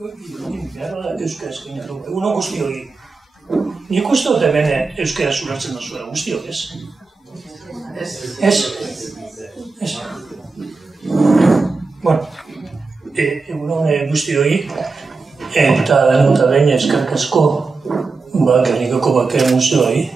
Euskaraz egin dugu. Egun guzti hori. Nik uste dut hemen euskara zuratzen duzuela guztiok, ez? Ez? Ez? Bueno, e, egun hori guzti hori, eta lehen eta behin eskark asko, ba, Gernikoko Bakea Museoari,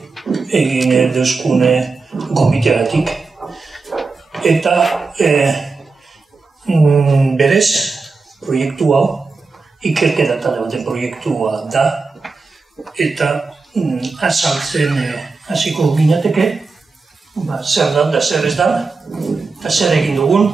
egin deuskune gomiteagatik. Eta, e, mm, berez, proiektu hau, ikerketa talde baten proiektua da, eta mm, azaltzen eh, hasiko e, ginateke, ba, zer da da zer ez da, eta zer egin dugun,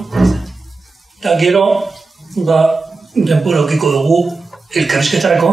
eta gero, ba, denpura okiko dugu elkarrizketarako,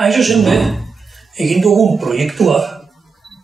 hain zuzen be, egin dugun proiektua,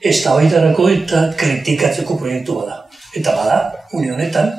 ez eta kritikatzeko proiektua da. Eta bada, unionetan,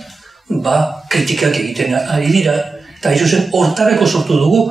ba, kritikak egiten ari dira, Eta hizo zen, hortareko sortu dugu,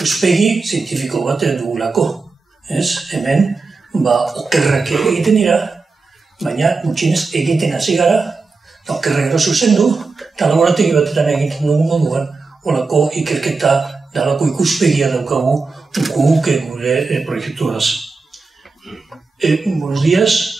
uspegi zientifiko bat dugulako. Ez, hemen, ba, okerrak egiten dira, baina mutxinez egiten hasi gara, eta okerrak ero zuzen du, eta laborategi batetan egiten dugu moduan, olako ikerketa, dalako ikuspegia daukagu, guk gure e, proiektuaz. E, buenos días.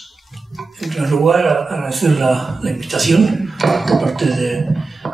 En primer lugar, agradecer la, la invitación por parte del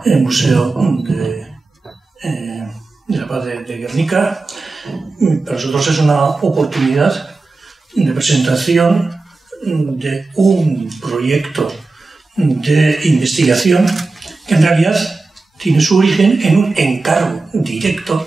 de, Museo de eh, de la paz de, Guernica. Para nosotros es una oportunidad de presentación de un proyecto de investigación que en realidad tiene su origen en un encargo directo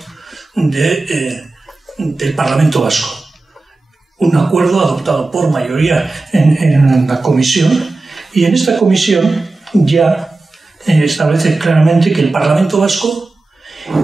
eh, del Parlamento Vasco. Un acuerdo adoptado por mayoría en, la comisión y en esta comisión ya eh, establece claramente que el Parlamento Vasco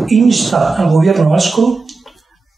insta al gobierno vasco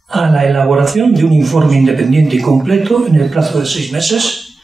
a la elaboración de un informe independiente y completo en el plazo de seis meses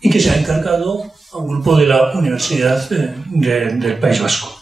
y que se ha encargado a un grupo de la Universidad del País Vasco.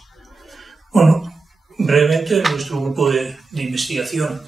Bueno, brevemente, nuestro grupo de, investigación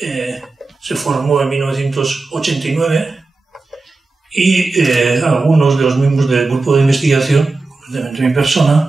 eh, se formó en 1989 y eh, algunos de los miembros del grupo de investigación, concretamente mi persona,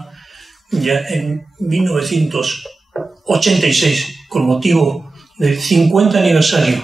ya en 1986, con motivo del 50 aniversario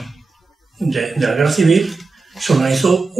de, la Guerra Civil, se organizó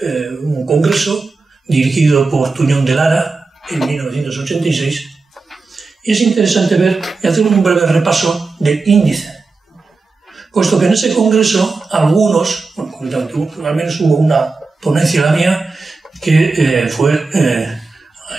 eh, un congreso dirigido por Tuñón de Lara en 1986. Y es interesante ver y hacer un breve repaso del índice. Puesto que en ese congreso algunos, al menos hubo una ponencia la mía, que eh, fue eh,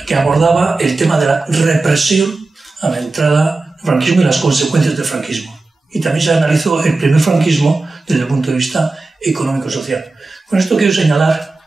que abordaba el tema de la represión a la entrada del franquismo y las consecuencias del franquismo. Y también se analizó el primer franquismo desde el punto de vista económico-social. Con esto quiero señalar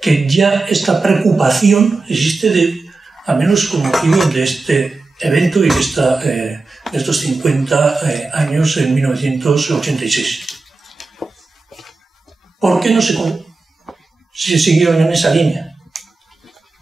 que ya esta preocupación existe de, al menos con motivo de este evento y de, esta, eh, de estos 50 eh, años en 1986. ¿Por qué no se, se siguieron en esa línea?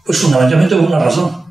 Pues fundamentalmente por una razón.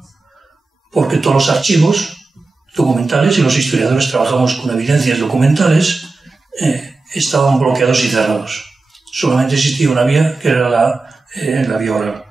Porque todos los archivos documentales, y los historiadores trabajamos con evidencias documentales, eh, estaban bloqueados y cerrados. Solamente existía una vía, que era la, eh, la vía oral.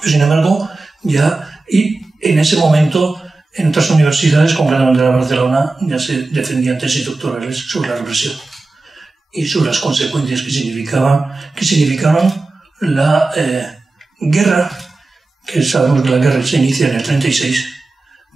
Pero sin embargo, ya, y en ese momento, en otras universidades, concretamente en la Barcelona, ya se defendían tesis doctorales sobre la represión y sobre las consecuencias que significaban, que significaron la eh, guerra que sabemos que la guerra se inicia en el 36,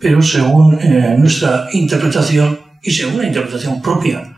pero según eh, nuestra interpretación y según la interpretación propia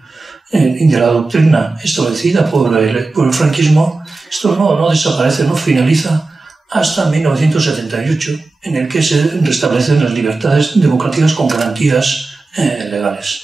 eh, de la doctrina establecida por el, por el franquismo, esto no, no desaparece, no finaliza hasta 1978, en el que se restablecen las libertades democráticas con garantías eh, legales.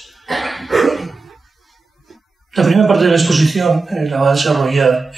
La primera parte de la exposición la va a desarrollar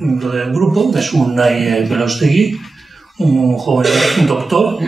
un miembro del grupo, es Unai Belostegui, un joven doctor,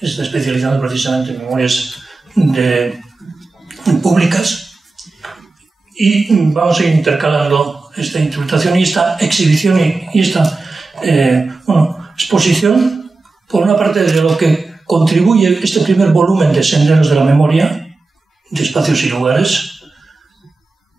está especializado precisamente en memorias de, públicas. Y vamos a ir intercalando esta interpretación y esta exhibición y, esta eh, bueno, exposición. Por una parte de lo que contribuye este primer volumen de Senderos de la Memoria, de espacios y lugares,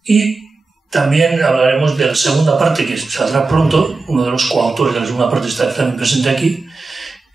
y también hablaremos de la segunda parte que saldrá pronto, uno de los coautores de la segunda parte está también presente aquí,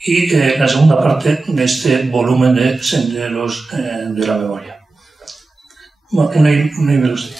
y eh, la segunda parte de este volumen de Senderos eh, de la Memoria. Unai, unai beruzte.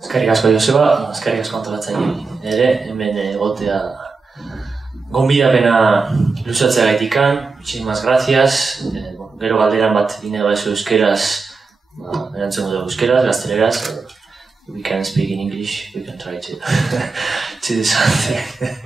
Eskerrik asko Joseba, eskerrik asko antolatzaile ere, hemen egotea gonbidapena luzatzea gaitikan, muchísimas gracias, eh, bueno, gero galderan bat dine baizu euskeraz, ba, erantzen dugu euskeraz, gazteleraz, we can speak in English, we can try to, to do something.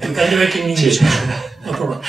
You can do it in English, no problem.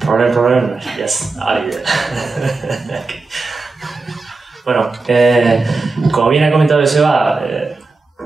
Problem, problem, yes, ari de. Okay. Bueno, eh, como bien ha comentado Seba, eh,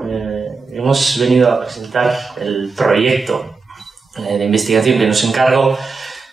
eh, hemos venido a presentar el proyecto eh, de investigación que nos encargó,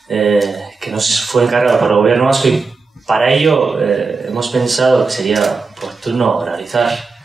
eh, que nos fue encargado por el gobierno vasco y para ello eh, hemos pensado que sería oportuno realizar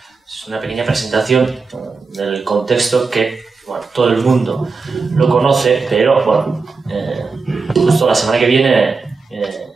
una pequeña presentación del contexto que bueno, todo el mundo lo conoce, pero bueno, eh, justo la semana que viene eh,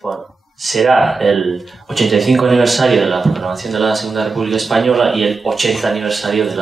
bueno, será el 85 aniversario de la proclamación de la Segunda República Española y el 80 aniversario del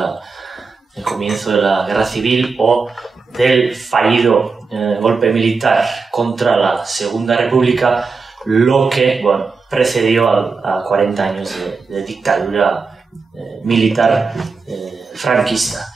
de comienzo de la Guerra Civil o del fallido eh, golpe militar contra la Segunda República, lo que bueno, precedió a, a 40 años de dictadura eh, militar eh, franquista.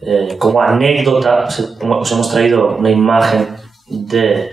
Eh, como anécdota, os hemos traído una imagen de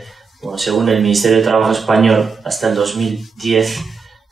según el Ministerio de Trabajo español, hasta el 2010,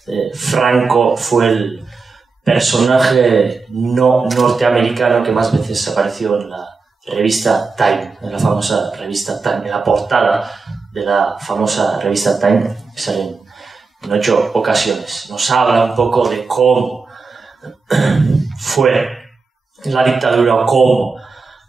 eh, Franco fue el personaje no norteamericano que más veces apareció en la revista Time, en la famosa revista Time, en la portada de la famosa revista Time, que salen en ocho ocasiones. Nos habla un poco de cómo fue la dictadura o cómo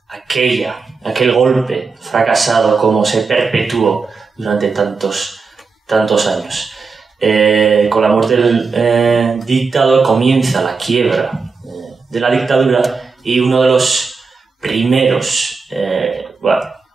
aquella, aquel golpe fracasado, cómo se perpetuó durante tantos, tantos años. Eh, con la muerte del eh, dictador comienza la quiebra eh, de la dictadura y uno de los primeros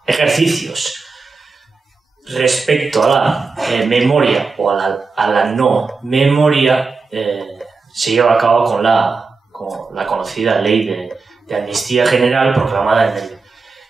ejercicios respecto a la memoria o a la, no memoria se lleva a cabo con la, con la conocida ley de, de amnistía general proclamada en el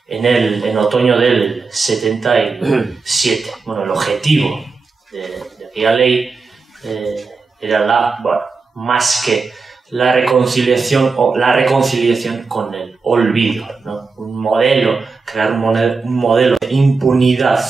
en, el, en otoño del 77. Bueno, el objetivo de, de aquella ley eh, era la, bueno, más que la reconciliación o la reconciliación con el olvido, ¿no? Un modelo, crear un, modelo, un modelo de impunidad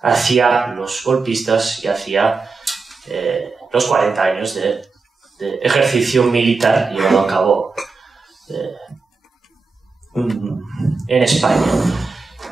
hacia los golpistas y hacia eh, los 40 años de, de, ejercicio militar llevado a cabo eh, en España.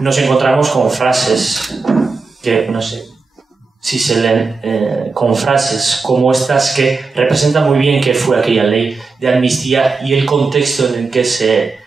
Nos encontramos con frases que, no sé, si se leen eh, con frases como estas que representan muy bien qué fue aquella ley de amnistía y el contexto en el que se,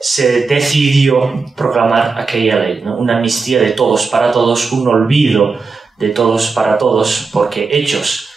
se decidió proclamar aquella ley. Una amnistía de todos para todos, un olvido de todos para todos, porque hechos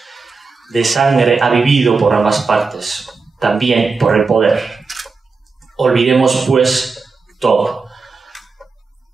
de sangre ha vivido por ambas partes, también por el poder. Olvidemos pues todo.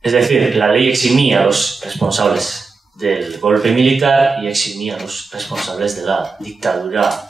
Es decir, la ley eximía a los responsables del golpe militar y eximía a los responsables de la dictadura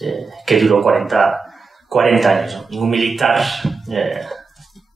eh, que duró 40, 40 años. Ningún militar eh,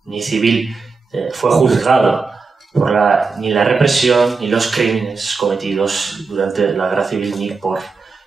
ni civil eh, fue juzgado por la, ni la represión ni los crímenes cometidos durante la guerra civil ni por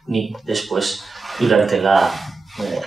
ni después durante la eh,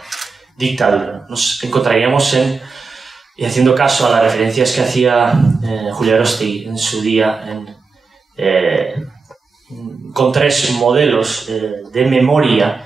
dictadura. Nos encontraríamos en y haciendo caso a las referencias que hacía eh, Julia Rosti en su día eh, con tres modelos eh, de memoria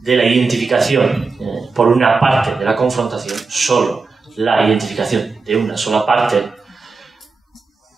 de la identificación por una parte de la confrontación, solo la identificación de una sola parte.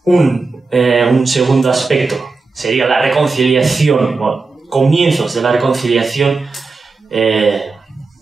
Un, un segundo aspecto sería la reconciliación, comienzos de la reconciliación eh,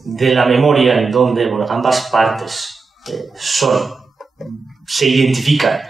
de la memoria en donde bueno, ambas partes eh, son, se identifican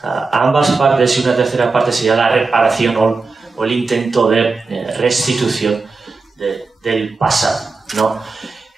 a ambas partes y una tercera parte sería la reparación o, o el intento de eh, restitución de, del pasado. ¿no?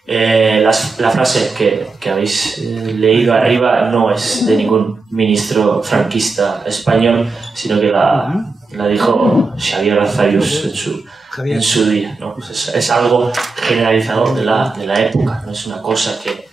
Eh, la, la, frase que, que habéis eh, leído arriba no es de ningún ministro franquista español, sino que la, la dijo Xavier Arzayus en su, en su día. ¿no? Es, es, algo generalizado de la, de la época, no es una cosa que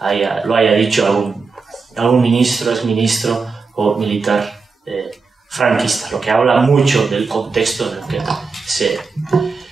haya, lo haya dicho algún, algún ministro, es ministro o militar eh, franquista, lo que habla mucho del contexto en el que se,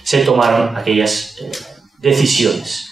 se tomaron aquellas eh, decisiones.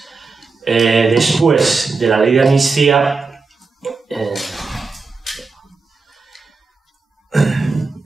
Eh, después de la ley de amnistía,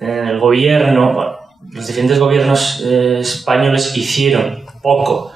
el gobierno, los diferentes gobiernos eh, españoles hicieron poco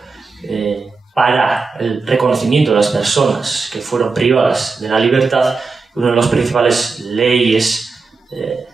para el reconocimiento de las personas que fueron privadas de la libertad. Una de las principales leyes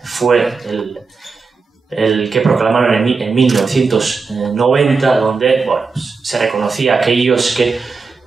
fue el, que proclamaron en, 1990, donde pues, se reconocía a aquellos que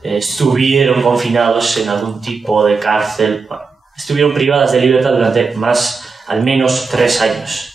eh, estuvieron confinados en algún tipo de cárcel, estuvieron privadas de libertad durante más, al menos tres años.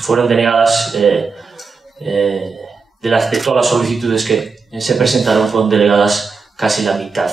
Fueron denegadas, eh, eh, de, todas las solicitudes que se presentaron, fueron delegadas casi la mitad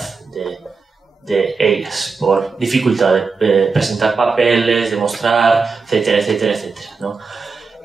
de, ellas, por dificultad de presentar papeles, demostrar, etcétera, etcétera, etcétera. ¿no?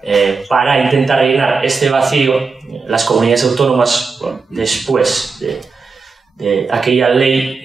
Eh, para intentar rellenar este vacío, las comunidades autónomas, después de, aquella ley,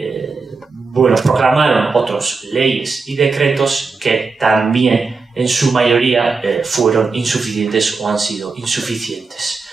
bueno, proclamaron otras leyes y decretos que también en su mayoría eh, fueron insuficientes o han sido insuficientes.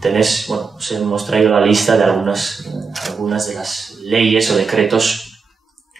Tenés, bueno, os hemos traído la lista de algunas, algunas de las leyes o decretos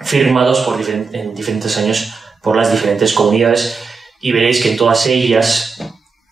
firmados por en diferentes años por las diferentes comunidades y veréis que en todas ellas,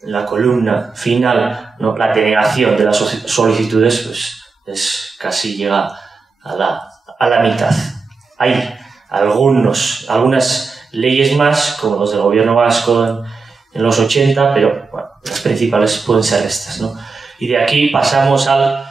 en la columna final, ¿no? la denegación de las solicitudes pues, es, casi llega a la, a la mitad. Hay algunos, algunas leyes más, como los del gobierno vasco en, los 80, pero las principales pueden ser estas. ¿no? Y de aquí pasamos al,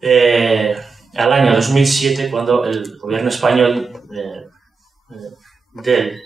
eh, al año 2007, cuando el gobierno español eh, eh, del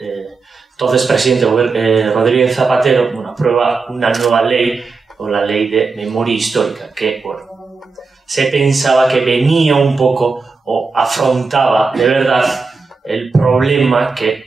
entonces presidente eh, Rodríguez Zapatero bueno, aprueba una nueva ley, o la ley de memoria histórica, que bueno, se pensaba que venía un poco o afrontaba de verdad el problema que eh,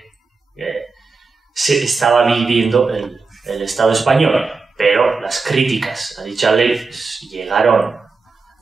se estaba viviendo el, el, Estado español. Pero las críticas a dicha ley pues, llegaron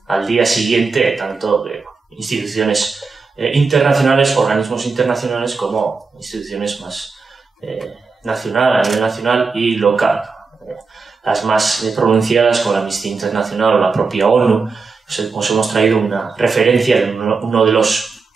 al día siguiente, tanto de instituciones eh, internacionales, organismos internacionales, como instituciones más eh, nacional, a nivel nacional y local. Eh, las más eh, pronunciadas, como la Amnistía Internacional o la propia ONU, os hemos traído una referencia de uno, de los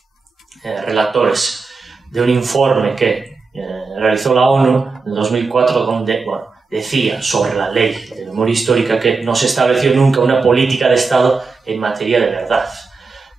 relatores de un informe que realizó la ONU en 2004, donde decía sobre la ley de memoria histórica que no se estableció nunca una política de Estado en materia de verdad.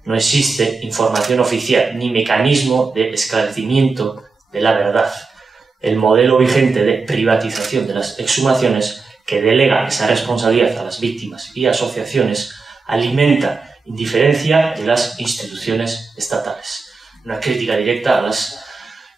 No existe información oficial ni mecanismo de esclarecimiento de la verdad el modelo vigente de privatización de las exhumaciones, que delega esa responsabilidad a las víctimas y asociaciones, alimenta indiferencia de las instituciones estatales. Una crítica directa a las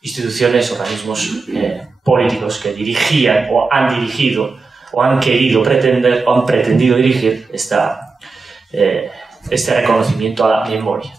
instituciones, organismos eh, políticos que dirigían o han dirigido o han querido pretender o han pretendido dirigir esta, eh, este reconocimiento a la memoria.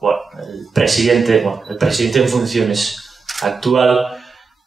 Bueno, el presidente, bueno, el presidente en funciones actual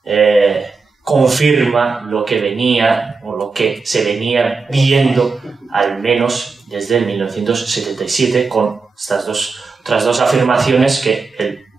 eh, confirma lo que venía o lo que se venía viendo al menos desde el 1977 con estas dos, otras dos afirmaciones que pues,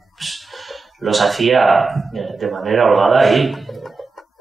los hacía eh, de manera holgada y eh,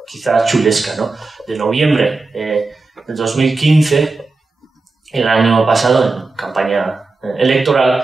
quizá chulesca. ¿no? De noviembre eh, del 2015, el año pasado, en campaña electoral,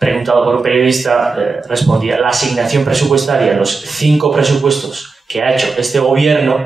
preguntado por un periodista, eh, respondía, la asignación presupuestaria los cinco presupuestos que ha hecho este gobierno,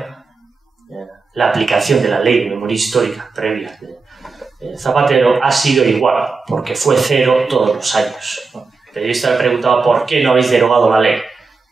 eh, la aplicación de la ley de memoria histórica previa de Zapatero, ha sido igual, porque fue cero todos los años. Periodista le preguntaba por qué no habéis derogado la ley.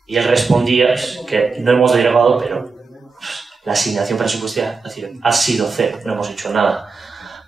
Y él respondía pues, que no hemos derogado, pero pues, la asignación presupuestaria ha sido cero, no hemos hecho nada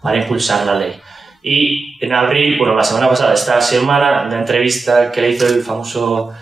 para impulsar la ley. Y en abril, bueno, la semana pasada, esta semana, una entrevista que le hizo el famoso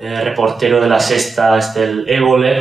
eh, reportero de la sexta, este, el Évole,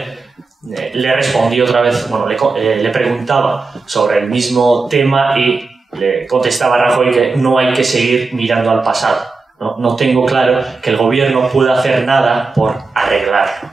eh, le respondió otra vez, bueno, le, eh, le, preguntaba sobre el mismo tema y le contestaba a Rajoy que no hay que seguir mirando al pasado. No, tengo claro que el gobierno pueda hacer nada por arreglarlo.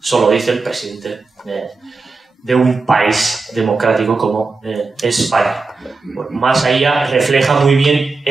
Solo dice el presidente de un país democrático como eh, España. más allá refleja muy bien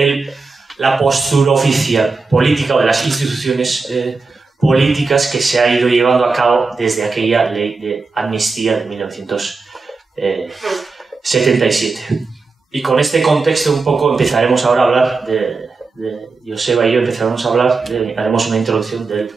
la postura oficial política o de las instituciones eh, políticas que se ha ido llevando a cabo desde aquella ley de amnistía de 1977. y con este contexto un poco empezaremos ahora a hablar de, de Joseba y yo empezaremos a hablar, haremos una introducción del,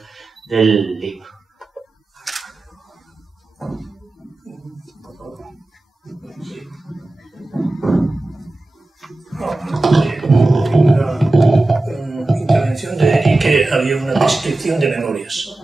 del libro. la intervención de Eric había una descripción de memorias,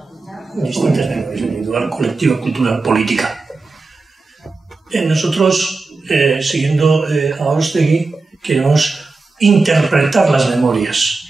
distintas memorias, individual, colectiva, cultural, política. Nosotros, eh, siguiendo eh, a Ostegui, queremos interpretar las memorias.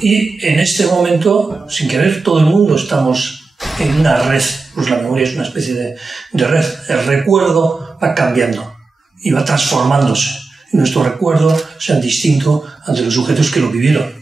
Y en este momento, sin querer, todo el mundo estamos en una red, pues la memoria es una especie de, de red. El recuerdo va cambiando y va transformándose. Nuestro recuerdo sea distinto ante los sujetos que lo vivieron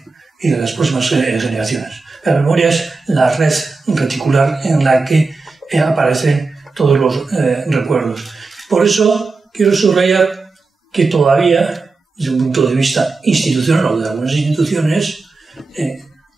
y de las próximas eh, generaciones. La memoria es la red reticular en la que eh, aparecen todos los eh, recuerdos. Por eso quiero subrayar que todavía, desde un punto de vista institucional o de algunas instituciones,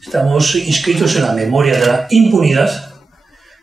estamos inscritos en la memoria de la impunidad,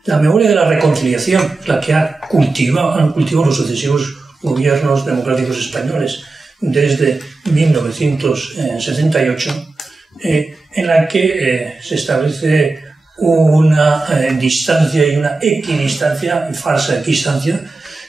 la memoria de la reconciliación, la que ha cultivado, han cultivado los sucesivos gobiernos democráticos españoles desde 1978, eh, en la que eh, se establece una eh, distancia y una equidistancia, falsa equidistancia.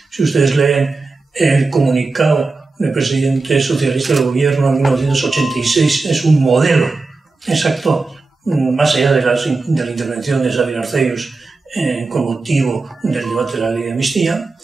Si ustedes leen el comunicado del presidente socialista del gobierno en 1986, es un modelo exacto, más allá de la, de la intervención de Xavier Arceius con motivo del debate de la ley de amnistía,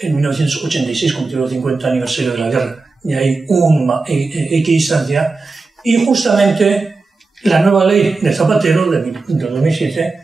en 1986, con motivo del 50 aniversario de la guerra, y hay una equidistancia, y justamente la nueva ley de Zapatero de 2007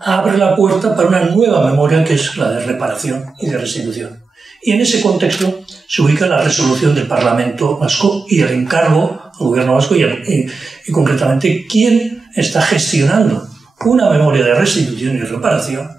abre la puerta para una nueva memoria que es la de reparación y de restitución. Y en ese contexto se ubica la resolución del Parlamento Vasco y el encargo al gobierno vasco y, y concretamente quién está gestionando una memoria de restitución y reparación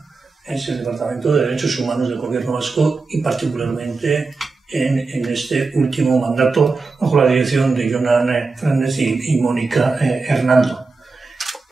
es el Departamento de Derechos Humanos del Gobierno Vasco y particularmente en, en este último mandato bajo la dirección de Jonan Fernández y, Mónica eh, Hernando.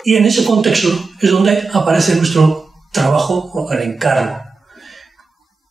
Y en ese contexto es donde aparece nuestro trabajo, el encargo.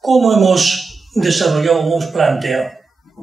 ¿Cómo hemos desarrollado, hemos planteado?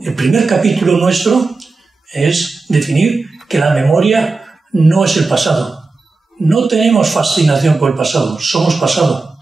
El primer capítulo nuestro es definir que la memoria no es el pasado. No tenemos fascinación por el pasado, somos pasado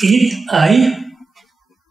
y hay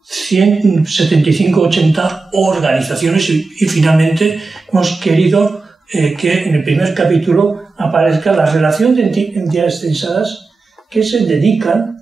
175, 80 organizaciones y, finalmente hemos querido eh, que en el primer capítulo aparezca la relación de entidades censadas que se dedican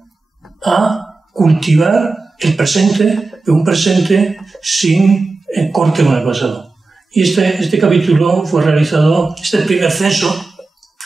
a cultivar el presente, un presente sin eh, corte con el pasado. Y este, este capítulo fue realizado, este primer censo,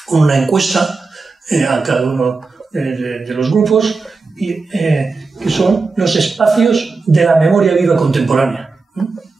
con una encuesta eh, a cada uno de, los grupos, y, eh, que son los espacios de la memoria viva contemporánea.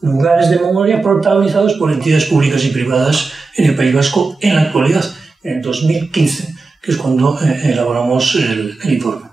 Lugares de memoria protagonizados por entidades públicas y privadas en el País Vasco en la actualidad, en el 2015, que es cuando eh, elaboramos el, informe.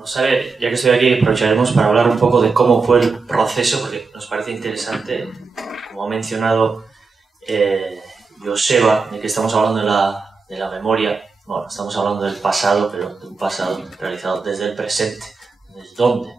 Bueno, sabe, ya que estoy aquí, aprovecharemos para hablar un poco de cómo fue el proceso, porque nos parece interesante, como ha mencionado eh, Joseba, de que estamos hablando de la, de la memoria, bueno, estamos hablando del pasado, pero de un pasado realizado desde el presente, desde donde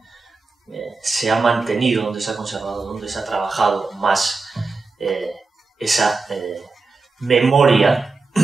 eh, se ha mantenido, donde se ha conservado, donde se ha trabajado más eh, esa eh, memoria.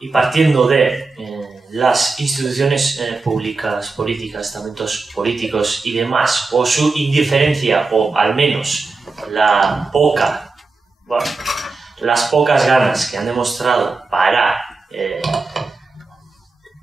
Y partiendo de las instituciones públicas, políticas, estamentos políticos y demás, o su indiferencia, o al menos la poca, bueno, las pocas ganas que han demostrado para eh,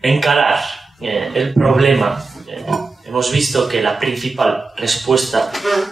encarar eh, el problema, eh, hemos visto que la principal respuesta,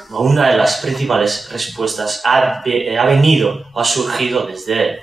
una de las principales respuestas, ha, ha venido ha surgido desde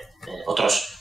otros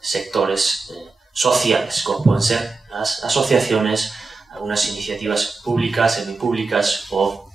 sectores sociales, como pueden ser las asociaciones, algunas iniciativas públicas, semipúblicas o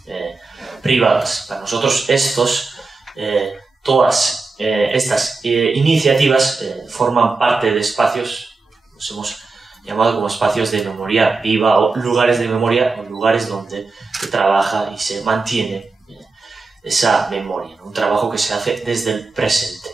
privadas. Para nosotros estos, todas eh, estas eh, iniciativas eh, forman parte de espacios, los hemos llamado como espacios de memoria viva o lugares de memoria o lugares donde se trabaja y se mantiene esa memoria, un trabajo que se hace desde el presente.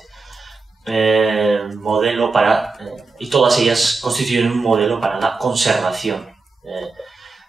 Modelo para, y todas ellas constituyen un modelo para la conservación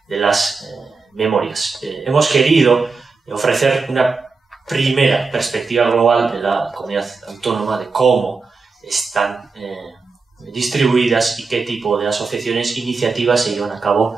de las memorias. hemos querido ofrecer una primera perspectiva global de la comunidad autónoma de cómo están eh, distribuidas y qué tipo de asociaciones, iniciativas se llevan a cabo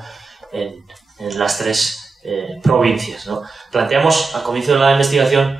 en, las tres eh, provincias. Planteamos, al comienzo de la investigación,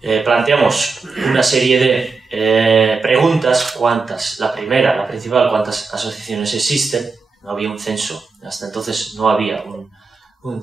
eh, planteamos una serie de preguntas, cuántas, la primera, la principal, cuántas asociaciones existen, no había un censo, hasta entonces no había un,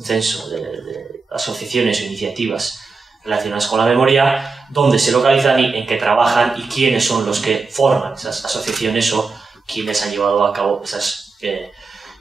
censo de, asociaciones o iniciativas relacionadas con la memoria, dónde se localizan y en qué trabajan y quiénes son los que forman esas asociaciones o quiénes han llevado a cabo esas eh,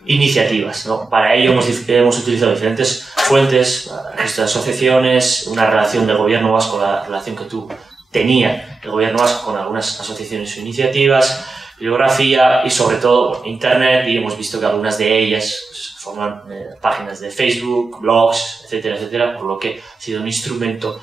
iniciativas. ¿no? Para ello hemos, hemos, utilizado diferentes fuentes, registro de asociaciones, una relación del gobierno vasco, la relación que tú tenía el gobierno vasco con algunas asociaciones o iniciativas, bibliografía y sobre todo internet y hemos visto que algunas de ellas pues, forman eh, páginas de Facebook, blogs, etcétera, etcétera, por lo que ha sido un instrumento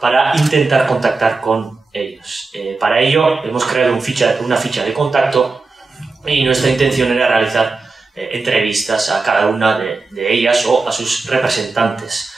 para intentar contactar con ellos. Eh, para ello hemos creado un ficha, una ficha de contacto y nuestra intención era realizar entrevistas a cada una de, de, ellas o a sus representantes.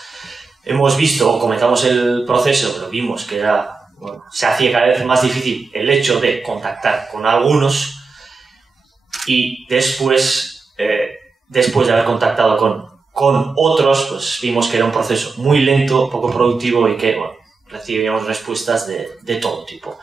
Hemos visto, comenzamos el proceso, pero vimos que era bueno, se hacía cada vez más difícil el hecho de contactar con algunos y después, eh, después de haber contactado con, con otros, pues vimos que era un proceso muy lento, poco productivo y que bueno, recibíamos respuestas de, de todo tipo.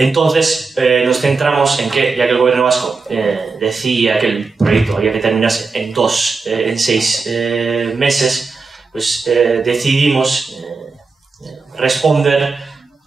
Entonces eh, nos centramos en que, ya que el gobierno vasco eh, decía que el proyecto había que terminarse en dos, en seis meses, pues decidimos responder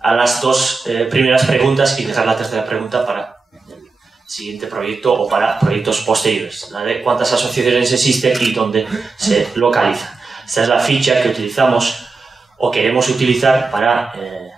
a las dos eh, primeras preguntas y dejar la tercera pregunta para el siguiente proyecto o para proyectos posteriores, la de cuántas asociaciones existen y dónde se localizan. Esta es la ficha que utilizamos o queremos utilizar para eh,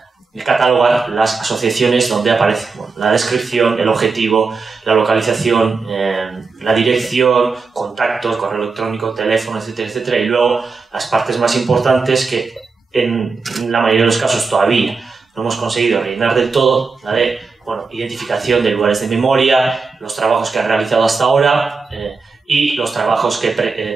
catalogar las asociaciones donde aparece la descripción, el objetivo, la localización, eh, la dirección, contactos, correo electrónico, teléfono, etcétera, etcétera, y luego las partes más importantes que en la mayoría de los casos todavía no hemos conseguido rellenar del todo, la de bueno, identificación de lugares de memoria, los trabajos que han realizado hasta ahora eh, y los trabajos que eh,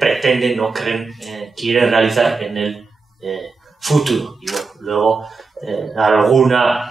pretenden o creen, quieren realizar en el futuro. Y luego alguna,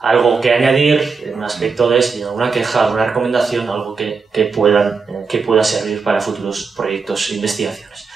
algo que añadir, un aspecto de si alguna queja, alguna recomendación, algo que, que, puedan, que pueda servir para futuros proyectos e investigaciones.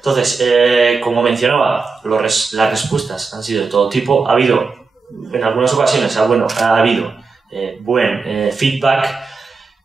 Entonces, eh, como mencionaba, las respuestas han sido de todo tipo. Ha habido, en algunas ocasiones, ha, bueno, ha habido eh, buen eh, feedback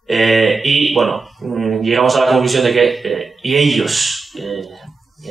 y, bueno, mm, llegamos a la conclusión de que, y ellos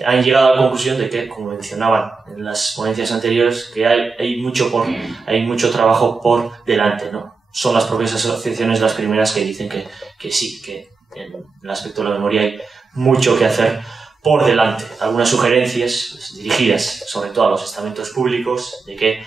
han llegado a la conclusión de que, como mencionaban en las ponencias anteriores, que hay, hay, mucho, por, hay mucho trabajo por delante, ¿no? Son las propias asociaciones las primeras que dicen que, que sí, que en el aspecto de la memoria hay mucho que hacer por delante algunas sugerencias pues, dirigidas sobre todo a los estamentos públicos de que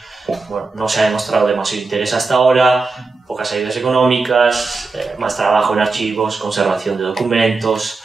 bueno, no se ha demostrado demasiado interés hasta ahora, pocas ayudas económicas, eh, más trabajo en archivos, conservación de documentos,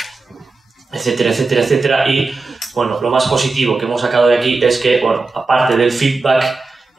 etcétera, etcétera, etcétera. Y bueno, lo más positivo que hemos sacado de aquí es que, bueno, aparte del feedback,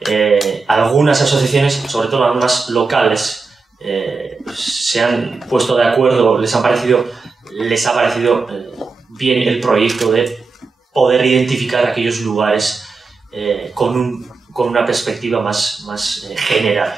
eh, algunas asociaciones, sobre todo algunas locales, eh, se han puesto de acuerdo, les han parecido, les ha parecido bien el proyecto de poder identificar aquellos lugares eh, con, un, con, una perspectiva más, más eh, general.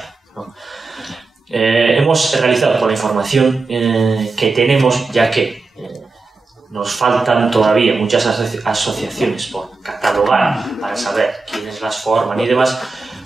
Eh, hemos realizado con la información que tenemos, ya que nos faltan todavía muchas asociaciones por catalogar para saber quiénes las forman y demás,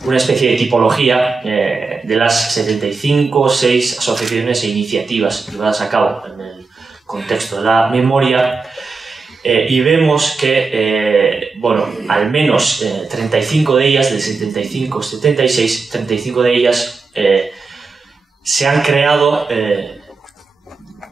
una especie de tipología de las 75 6 asociaciones e iniciativas llevadas a cabo en el contexto de la memoria. Eh, y vemos que, eh, bueno, al menos 35 eh, de ellas, de 75, 76, 35 de ellas se han creado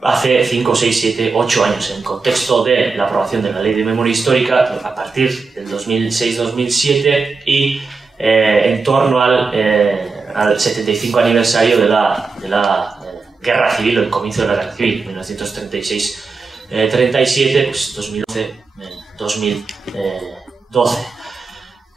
hace 5, 6, 7, 8 años, en contexto de la aprobación de la Ley de Memoria Histórica a partir del 2006-2007 y en torno al, al, 75 aniversario de la, la Guerra Civil o el comienzo de la Guerra Civil, 1936 37, pues 2011, 2012.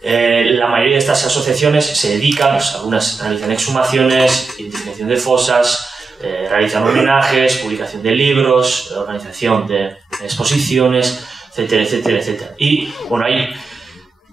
Eh, la mayoría de estas asociaciones se dedican, pues, algunas realizan exhumaciones, identificación de fosas, eh, realizan homenajes, publicación de libros, organización de exposiciones, etcétera, etcétera, etcétera. Y bueno, hay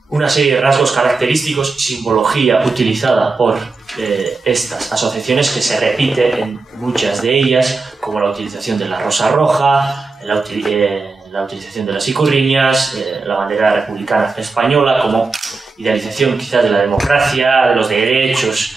una serie de rasgos característicos simbología utilizada por eh, estas asociaciones que se repite en muchas de ellas, como la utilización de la rosa roja, la, eh, utilización de las icurriñas, la bandera republicana española, como idealización quizás de la democracia, de los derechos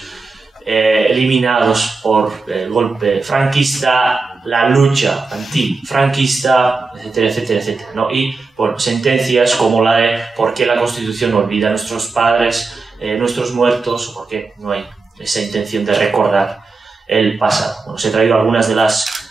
eliminados por el golpe franquista, la lucha antifranquista, etcétera, etcétera, etcétera. ¿no? Y por sentencias como la de por qué la Constitución olvida a nuestros padres, nuestros muertos, o por qué no hay esa intención de recordar el pasado. Bueno, os he traído algunas de las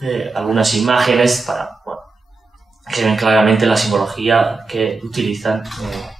eh, algunas imágenes para que ven claramente la simbología que utilizan eh,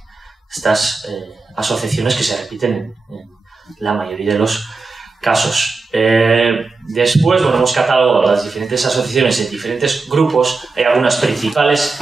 estas eh, asociaciones que se repiten en, la mayoría de los casos. después, bueno, hemos catalogado las diferentes asociaciones en diferentes grupos. Hay algunas principales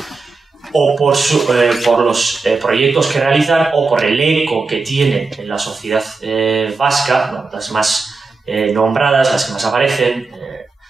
o por, eh, por los eh, proyectos que realizan o por el eco que tienen en la sociedad eh, vasca, las más nombradas, las que más aparecen,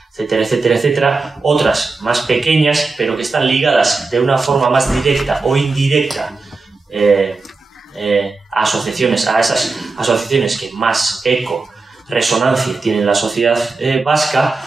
etcétera, etcétera, etcétera. Otras más pequeñas, pero que están ligadas de una forma más directa o indirecta a asociaciones, a esas asociaciones que más eco, resonancia tienen en la sociedad vasca.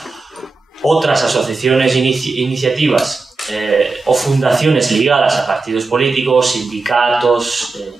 Otras asociaciones, iniciativas eh, o fundaciones ligadas a partidos políticos, sindicatos, eh,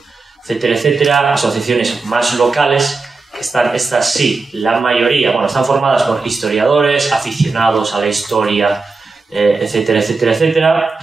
etcétera, etcétera, asociaciones más locales, que están, estas sí, la mayoría, bueno, están formadas por historiadores, aficionados a la historia, eh, etcétera, etcétera, etcétera,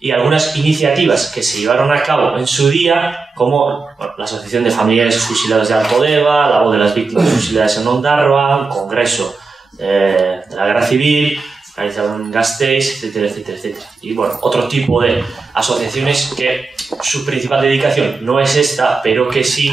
y algunas iniciativas que se llevaron a cabo en su día, como la Asociación de Familiares Fusilados de Alcodeva, la voz de las víctimas fusiladas en Ondarroa, un congreso de la Guerra Civil, realizado en Gasteiz, etcétera, etcétera, etcétera. Y bueno, otro tipo de asociaciones que su principal dedicación no es esta, pero que sí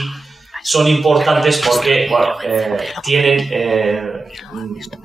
son importantes porque eh, tienen eh,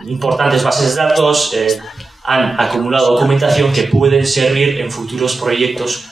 importantes bases de datos, eh, han acumulado documentación que pueden servir en futuros proyectos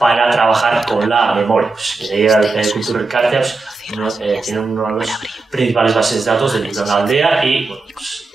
para trabajar con la memoria. Pues, el Cultural Carters tiene una de las principales bases de datos de la aldea y pues,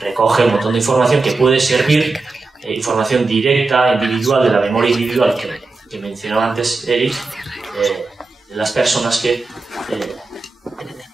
recoge un montón de información que puede servir, eh, información directa, individual, de la memoria individual que, que mencionó antes Eric, eh, de las personas que eh,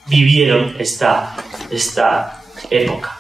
vivieron esta, esta época.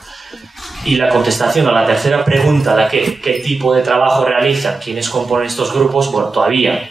Y la contestación a la tercera pregunta, la que qué tipo de trabajo realizan, quiénes componen estos grupos, bueno, todavía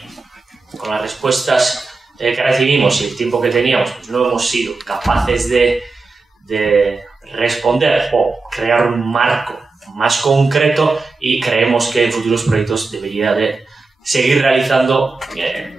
con las respuestas que recibimos y el tiempo que teníamos, pues no hemos sido capaces de, de responder o crear un marco más concreto y creemos que en futuros proyectos debería de seguir realizando eh,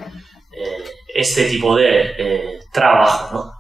eh, este tipo de eh, trabajo.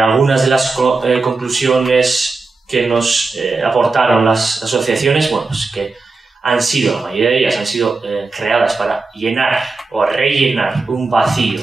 algunas de las conclusiones que nos aportaron las asociaciones, bueno, pues que han sido, la mayoría de ellas han sido creadas para llenar o rellenar un vacío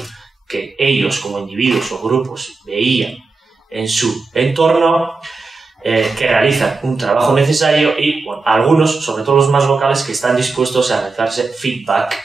que ellos como individuos o grupos veían en su entorno, eh, que realizan un trabajo necesario y algunos, sobre todo los más locales, que están dispuestos a realizarse feedback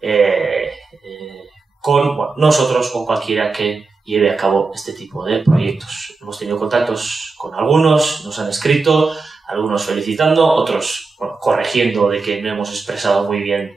eh, eh, con nosotros o cualquiera que lleve a cabo este tipo de proyectos. Hemos tenido contactos con algunos, nos han escrito, algunos felicitando, otros corrigiendo de que no hemos expresado muy bien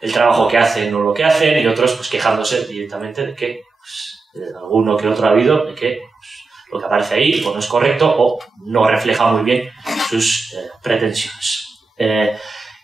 el trabajo que hacen o lo que hacen, y otros pues quejándose directamente de que pues, alguno que otro ha habido de que pues, lo que aparece ahí o no es correcto o no refleja muy bien sus eh, pretensiones. Eh,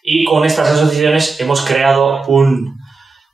y con estas asociaciones hemos creado un,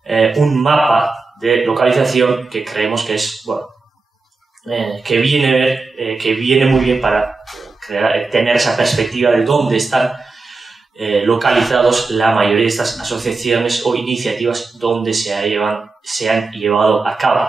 eh, un mapa de localización que creemos que es, bueno, que, viene, que viene muy bien para tener esa perspectiva de dónde están localizados la mayoría de estas asociaciones o iniciativas donde se, se han llevado a cabo.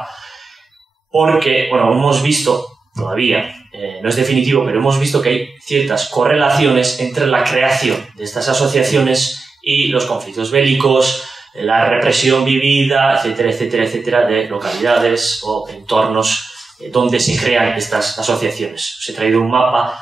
Porque, bueno, hemos visto todavía, eh, no es definitivo, pero hemos visto que hay ciertas correlaciones entre la creación de estas asociaciones y los conflictos bélicos, la represión vivida, etcétera, etcétera, etcétera, de localidades o entornos eh, donde se crean estas asociaciones. Os he traído un mapa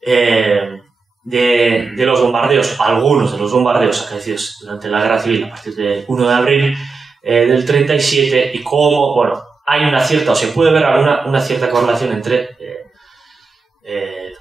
eh, de, los bombardeos, algunos de los bombardeos acaecidos durante la Guerra Civil a partir del 1 de abril del 37 y cómo, bueno, hay una cierta, o se puede ver alguna, una cierta correlación entre eh, eh,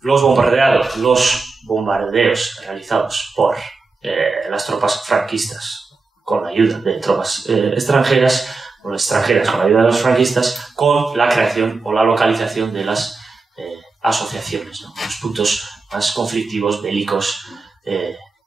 los bombardeados, los bombardeos realizados por eh, las tropas franquistas con la ayuda de tropas eh, extranjeras, o extranjeras con la ayuda de los franquistas, con la creación o la localización de las eh, asociaciones, los puntos más conflictivos, bélicos,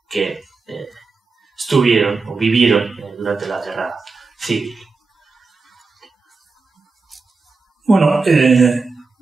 que estuvieron o vivieron durante la guerra civil. Bueno,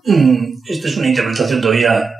mm, esta es una interpretación todavía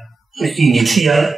inicial,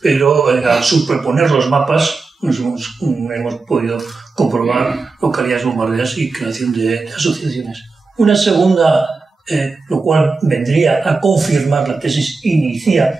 pero al superponer los mapas nos hemos, podido comprobar localidades bombardeadas y creación de, asociaciones. Una segunda, eh, lo cual vendría a confirmar la tesis inicial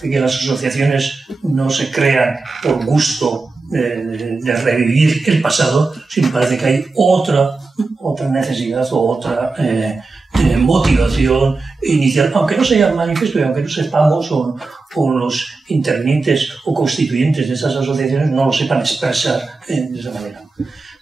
de que las asociaciones no se crean por gusto de, revivir el pasado, sino parece que hay otra, otra necesidad o otra eh, eh, motivación inicial, aunque no se haya manifiesto y aunque no sepamos o, o, los intervinientes o constituyentes de esas asociaciones no lo sepan expresar eh, de esa manera.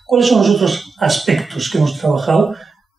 ¿Cuáles son los otros aspectos que hemos trabajado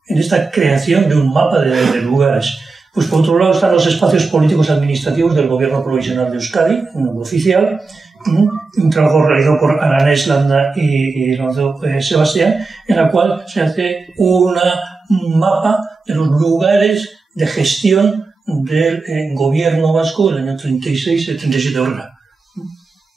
en esta creación de un mapa de, de lugares? Pues por otro lado están los espacios políticos administrativos del Gobierno Provisional de Euskadi, un oficial, un trabajo realizado por Aranés Landa y, Lorenzo eh, Sebastián, en la cual se hace una, un mapa de los lugares de gestión del eh, gobierno vasco del año 36 y 37 horas.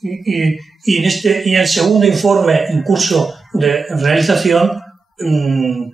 Y, y, en este, y el segundo informe en curso de realización mm,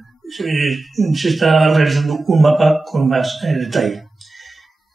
se, está realizando un mapa con más eh, detalle.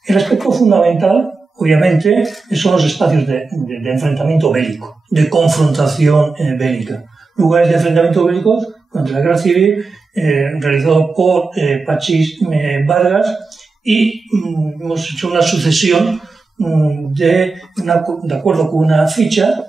El aspecto fundamental, obviamente, son los espacios de, enfrentamiento bélico, de confrontación eh, bélica. Lugares de enfrentamiento bélico contra la guerra civil, eh, por Pachis Vargas, y mm, hemos hecho una sucesión mm, de, de acuerdo con una ficha,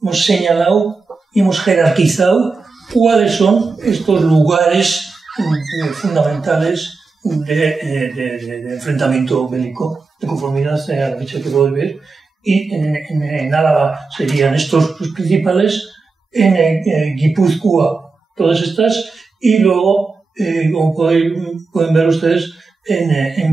hemos señalado y hemos jerarquizado cuáles son estos lugares eh, fundamentales eh, de, enfrentamiento bélico, de conformidad a la fecha que puedo ver. Y en, Álava serían estos los principales, en, eh, Guipúzcoa todas estas, y luego, como pueden, ver ustedes, en, en,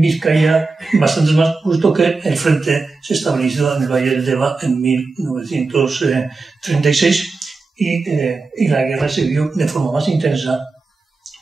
Vizcaya bastantes más, justo que el frente se estabilizó en el Valle del Deva en 1936 eh, y, la guerra se vio de forma más intensa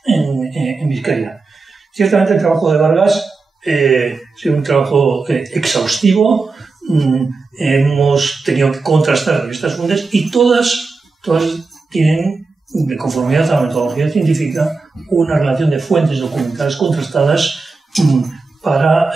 en, eh, en Vizcaya. Ciertamente el trabajo de Vargas eh, ha sido un trabajo eh, exhaustivo, mm, hemos tenido que contrastar estas fuentes y todas, todas tienen, de conformidad a la metodología científica, una relación de fuentes documentales contrastadas mm, para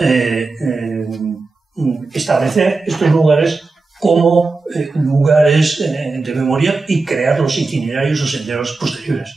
mm, establecer estos lugares como eh, lugares eh, de memoria y crear los itinerarios o senderos posteriores.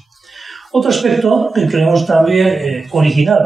Otro aspecto que creemos también eh, original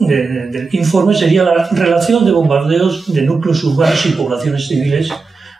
del informe sería la relación de bombardeos de núcleos urbanos y poblaciones civiles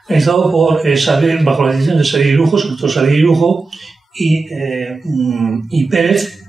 realizado por Saber, bajo la dirección de Xavier Irujo, doctor Xavier Irujo y, mm, y Pérez,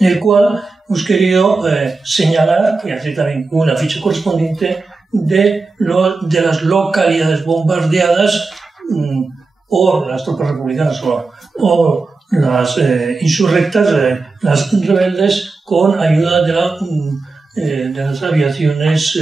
en el cual hemos querido señalar y hacer también una ficha correspondiente de, las localidades bombardeadas mm, por las tropas republicanas o, las eh, insurrectas, eh, las rebeldes, con ayuda de, mm, eh, las aviaciones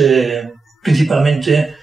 principalmente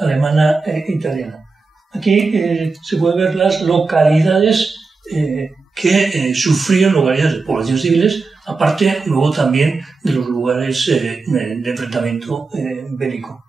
alemana e italiana. Aquí se pueden ver las localidades que sufrieron localidades de poblaciones civiles aparte luego también de los lugares eh, de enfrentamiento eh, bélico.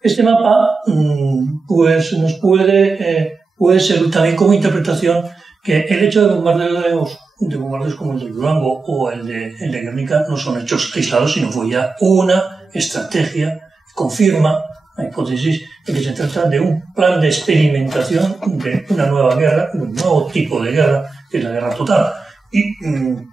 Este mapa mm, pues, nos puede, eh, puede ser también como interpretación que el hecho de bombardeos, de bombardeos como el de Durango o el de, el Guernica no son hechos aislados, sino fue ya una estrategia que confirma la hipótesis de que se trata de un plan de experimentación de una nueva guerra, un nuevo tipo de guerra, que es la guerra total. Y mm,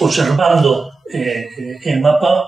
observando eh, el mapa,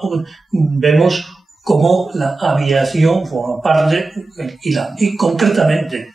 vemos cómo la aviación forma parte, y, la, y concretamente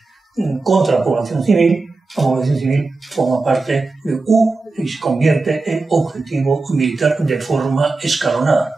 contra la población civil, la población civil forma parte de U y se convierte en objetivo militar de forma escalonada.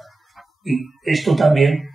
Y esto también,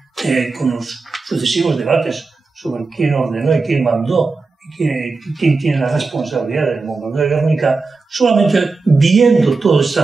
con los sucesivos debates sobre quién ordenó y quién mandó quién, tiene la responsabilidad del bombardeo de Guernica, solamente viendo todas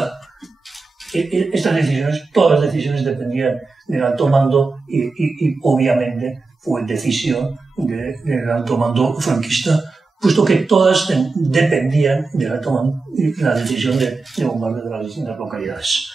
e, e, estas decisiones, todas las decisiones dependían del alto mando y, obviamente fue decisión del alto mando franquista puesto que todas dependían de la, toma, la decisión de, de de las distintas localidades.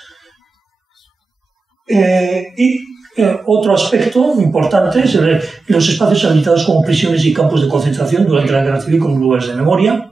Eh, y eh, otro aspecto importante es los espacios habilitados como prisiones y campos de concentración durante la Guerra Civil como lugares de memoria,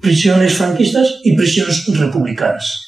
prisiones franquistas y prisiones republicanas.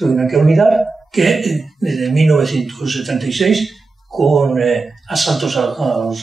No hay que olvidar que eh, desde 1976, con asaltos a, los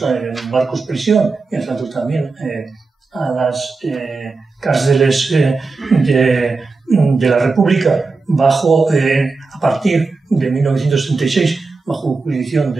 barcos prisión y asaltos también a las cárceles de, de, la República, bajo, a partir de 1936 bajo jurisdicción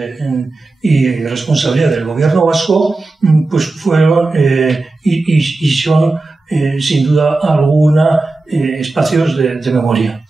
y responsabilidad del gobierno vasco, mm, pues fueron eh, y, son eh, sin duda alguna eh, espacios de, memoria.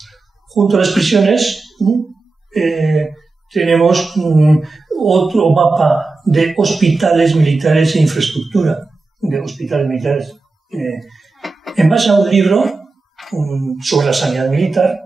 Junto a las prisiones mm, tenemos mm, otro mapa de hospitales militares e infraestructura de hospitales militares. en base a un libro sobre la sanidad militar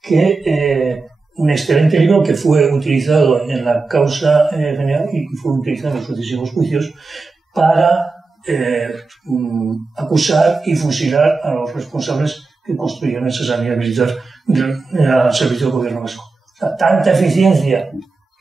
que un excelente libro que fue utilizado en la causa eh, general y fue utilizado en los sucesivos juicios para eh, mm, acusar y fusilar a los responsables que construyeron esa sanidad militar al servicio del gobierno vasco. tanta eficiencia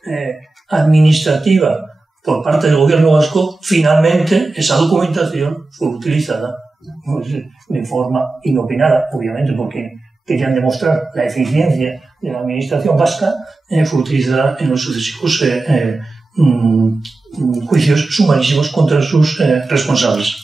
eh, administrativa por parte del gobierno vasco, finalmente esa documentación fue utilizada pues, de forma inopinada, obviamente, porque querían demostrar la eficiencia de la administración vasca, eh, fue utilizada en los sucesivos eh, eh, mm, juicios sumarísimos contra sus responsables.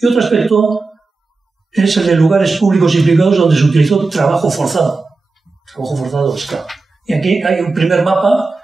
Y otro aspecto es el de lugares públicos y privados donde se utilizó trabajo forzado. Trabajo forzado esclavo. Y aquí hay un primer mapa,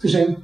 que es el,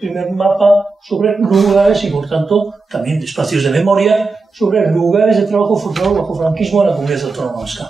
primer mapa sobre lugares y, por tanto, también de espacios de memoria sobre lugares de trabajo forzado bajo franquismo en la comunidad autónoma vasca.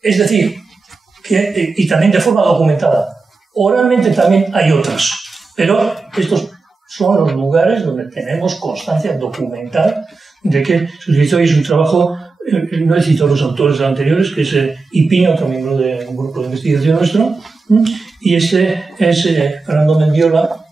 Es decir, que, y también de forma documentada. Oralmente también hay otras, pero estos son los lugares donde tenemos constancia documental de que se utilizó y es un trabajo, eh, no he citado los autores anteriores, que es eh, Ipiña, otro miembro de un grupo de investigación nuestro, y este es eh, Fernando Mendiola,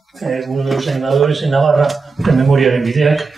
uno de los senadores en Navarra de Memoria de Videac,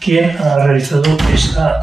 quien ha realizado esta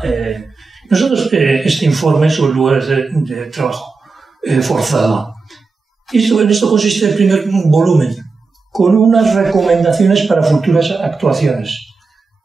nosotros, eh, este informe sobre lugares de, trabajo eh, forzado. Esto, en esto consiste el primer volumen, con unas recomendaciones para futuras actuaciones.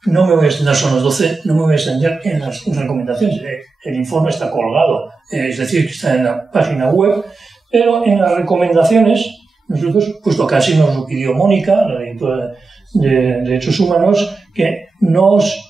No me voy a extender, son las 12, no me voy a extender en las recomendaciones. Eh, el informe está colgado, es decir, que está en la página web, pero en las recomendaciones, nosotros, puesto que así nos lo pidió Mónica, la directora de, Derechos Humanos, que nos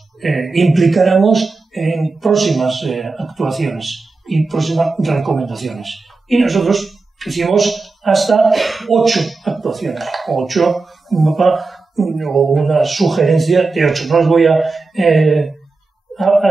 implicáramos en próximas eh, actuaciones y próximas recomendaciones. Y nosotros hicimos hasta ocho actuaciones, ocho, un mapa o una sugerencia de ocho. No las voy a, eh,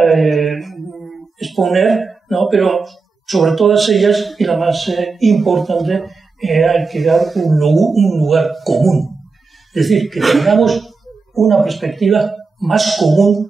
eh, exponer, ¿no? pero sobre todas ellas, y la más importante, era que dar un, un lugar común. Es decir, que tengamos una perspectiva más común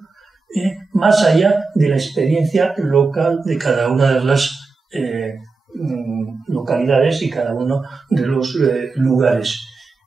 eh, más allá de la experiencia local de cada una de las eh, mm, localidades y cada uno de los eh, lugares.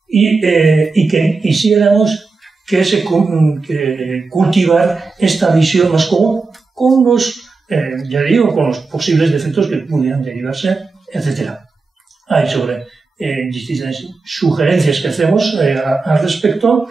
Y, y, que quisiéramos que se que cultivar esta visión más común con los, ya digo, con los posibles defectos que pudieran derivarse, etc. Hay sobre distintas sugerencias que hacemos al respecto.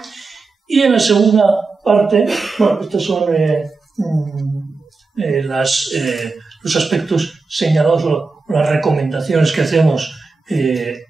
Y en la segunda parte, bueno, estos son eh, mm, eh, las, eh, los aspectos señalados, las recomendaciones que hacemos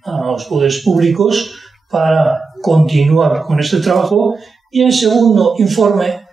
a los poderes públicos para continuar con este trabajo. Y en segundo informe,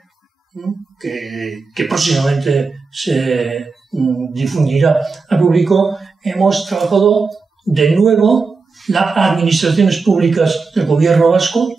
mm, que, que próximamente se mm, difundirá al público, hemos trabajado de nuevo las administraciones públicas del gobierno vasco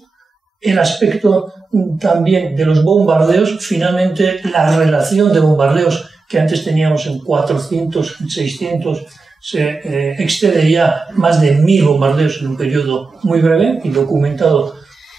el aspecto también de los bombardeos, finalmente la relación de bombardeos que antes teníamos en 400, en 600, se eh, excede ya más de mil bombardeos en un periodo muy breve y documentado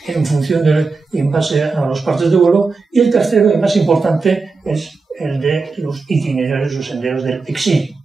en función de, en base a los partes de vuelo. Y el tercero y más importante es el de los itinerarios o senderos del exilio.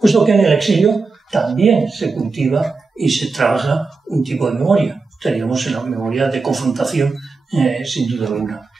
Puesto que en el exilio también se cultiva y se trabaja un tipo de memoria estaríamos en la memoria de confrontación, eh, sin duda alguna.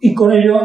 Y con ello,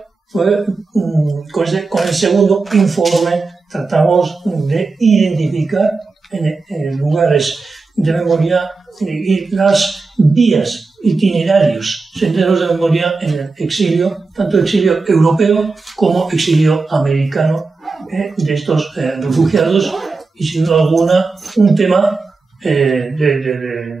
mm, con, el segundo informe, tratamos de identificar en, lugares de memoria y, y las vías, itinerarios, senderos de memoria en el exilio, tanto exilio europeo como exilio americano eh, de estos eh, refugiados y sin duda alguna un tema eh, de-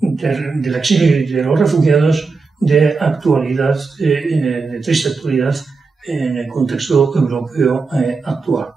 de- del exilio de los refugiados de actualidad, eh, de triste actualidad en el contexto europeo eh, actual.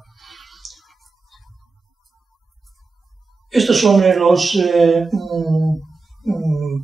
Estos son eh, los, eh, mm, mm,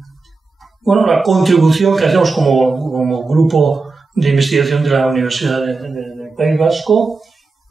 bueno, la contribución que hacemos como, como grupo de investigación de la Universidad de- de- del País Vasco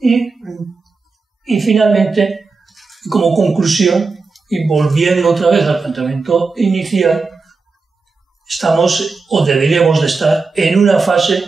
y, y finalmente, como conclusión, y volviendo otra vez al planteamiento inicial, estamos o deberíamos de estar en una fase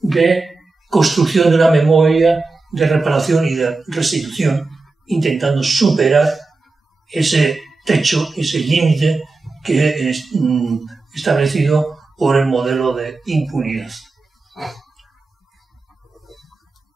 de construcción de una memoria de reparación y de restitución, intentando superar ese techo, ese límite que es mm, establecido por el modelo de impunidad.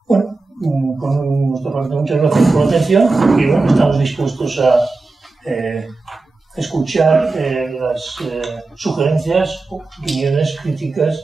Bueno, mm, con nuestra parte muchas gracias por la atención y bueno, estamos dispuestos a eh, escuchar eh, las eh, sugerencias, opiniones, críticas,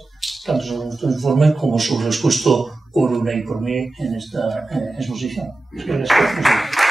tanto sobre nuestro informe como sobre lo expuesto por una y por mí en esta eh, exposición. Muchas gracias.